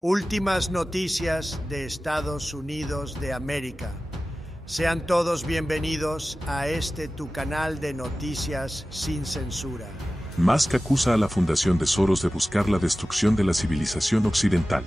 Últimas noticias de Estados Unidos de América. Sean todos bienvenidos a este tu canal de noticias sin censura. Musk acusa a la Fundación de Soros de buscar la destrucción de la civilización occidental.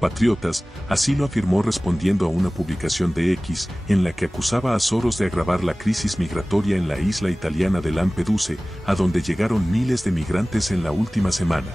Patriotas, así lo afirmó respondiendo a una publicación de X en la que acusaba a Soros de agravar la crisis migratoria en la isla italiana de Lampedusa, a donde llegaron miles de migrantes en la última semana.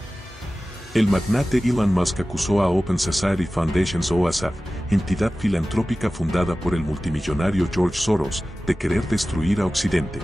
El magnate Elon Musk acusó a Open Society Foundations OASAF, entidad filantrópica fundada por el multimillonario George Soros, de querer destruir a Occidente.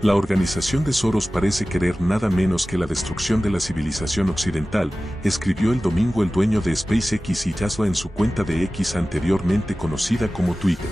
La organización de Soros parece querer nada menos que la destrucción de la civilización occidental, escribió el domingo el dueño de SpaceX y Tesla en su cuenta de X anteriormente conocida como Twitter.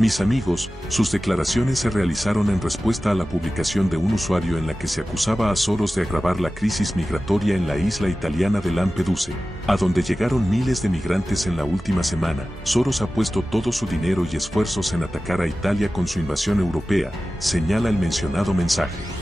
Mis amigos, sus declaraciones se realizaron en respuesta a la publicación de un usuario en la que se acusaba a Soros de agravar la crisis migratoria en la isla italiana de Lampedusa, a donde llegaron miles de migrantes en la última semana. Soros ha puesto todo su dinero y esfuerzos en atacar a Italia con su invasión europea, señala el mencionado mensaje.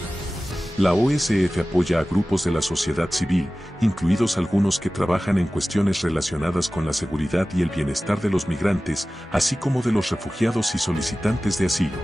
La OSF apoya a grupos de la sociedad civil, incluidos algunos que trabajan en cuestiones relacionadas con la seguridad y el bienestar de los migrantes, así como de los refugiados y solicitantes de asilo.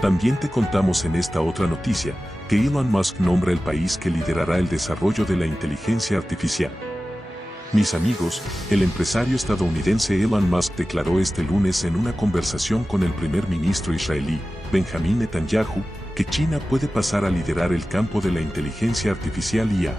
También te contamos en esta otra noticia, que Elon Musk nombra el país que liderará el desarrollo de la inteligencia artificial. Mis amigos, el empresario estadounidense Elon Musk declaró este lunes en una conversación con el primer ministro israelí, Benjamin Netanyahu, que China puede pasar a liderar el campo de la inteligencia artificial IA.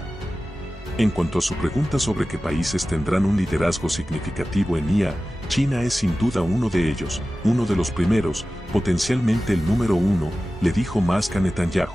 En cuanto a su pregunta sobre qué países tendrán un liderazgo significativo en IA, China es sin duda uno de ellos, uno de los primeros, potencialmente el número uno, le dijo Musk a Netanyahu.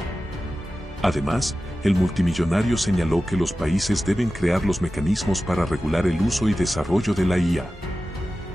Además, el multimillonario señaló que los países deben crear los mecanismos para regular el uso y desarrollo de la IA.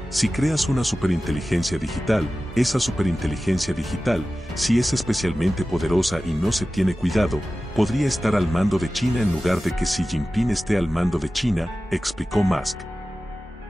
Si creas una superinteligencia digital, esa superinteligencia digital, si es especialmente poderosa y no se tiene cuidado, podría estar al mando de China en lugar de que Xi Jinping esté al mando de China, explicó Musk.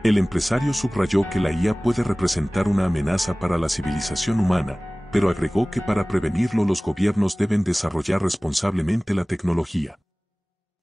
El empresario subrayó que la IA puede representar una amenaza para la civilización humana, pero agregó que para prevenirlo los gobiernos deben desarrollar responsablemente la tecnología.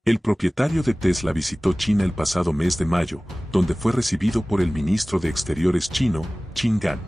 El propietario de Tesla visitó China el pasado mes de mayo, donde fue recibido por el ministro de Exteriores chino, Qin Gan.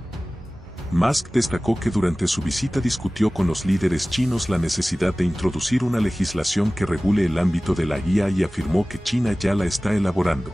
Musk destacó que durante su visita discutió con los líderes chinos la necesidad de introducir una legislación que regule el ámbito de la IA y afirmó que China ya la está elaborando.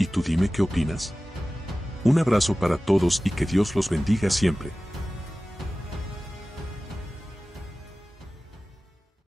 ¿Y tú dime qué opinas? Un abrazo para todos y que Dios los bendiga siempre.